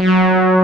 Música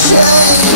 shame